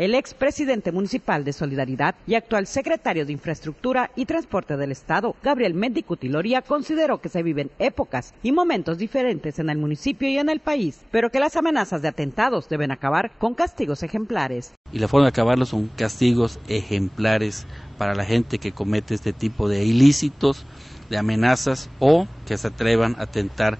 El expresidente municipal de Solidaridad y actual secretario de Infraestructura y Transporte del Estado, Gabriel Mendicutiloría, consideró que se viven épocas y momentos diferentes en el municipio y en el país, pero que las amenazas de atentados deben acabar con castigos ejemplares. Y la forma de acabarlos son castigos ejemplares para la gente que comete este tipo de ilícitos, de amenazas o que se atrevan a atentar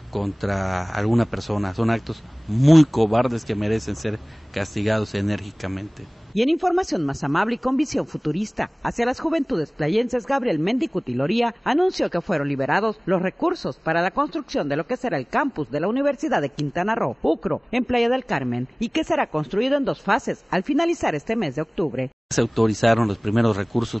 contra alguna persona. Son actos muy cobardes que merecen ser castigados enérgicamente. Y en información más amable y con visión futurista hacia las juventudes playenses, Gabriel Mendicutiloría anunció que fueron liberados los recursos para la construcción de lo que será el campus de la Universidad de Quintana Roo, Ucro, en Playa del Carmen, y que será construido en dos fases al finalizar este mes de octubre. Se autorizaron los primeros recursos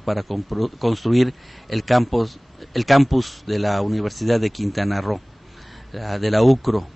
para construir el campus, el campus de la Universidad de Quintana Roo, de la UCRO,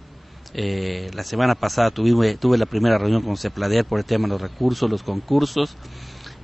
eh, la semana pasada tuve, tuve la primera reunión con CEPLADER por el tema de los recursos, los concursos,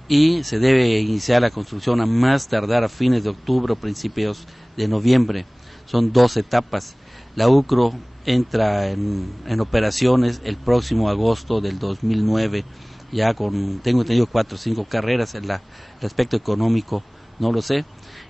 y se debe iniciar la construcción a más tardar a fines de octubre o principios de noviembre. Son dos etapas. La UCRO entra en, operaciones el próximo agosto del 2009, ya con, tengo entendido, cuatro o cinco carreras. En el aspecto económico no lo sé.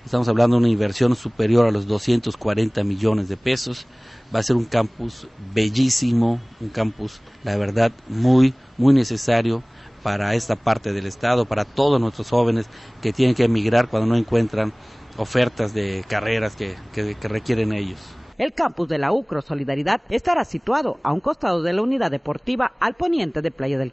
Estamos hablando de una inversión superior a los 240 millones de pesos va a ser un campus bellísimo, un campus, la verdad, muy, muy necesario para esta parte del Estado, para todos nuestros jóvenes que tienen que emigrar cuando no encuentran ofertas de carreras que, que, requieren ellos. El campus de la UCRO Solidaridad estará situado a un costado de la unidad deportiva al poniente de Playa del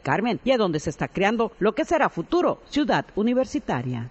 Carmen y a donde se está creando lo que será futuro ciudad universitaria.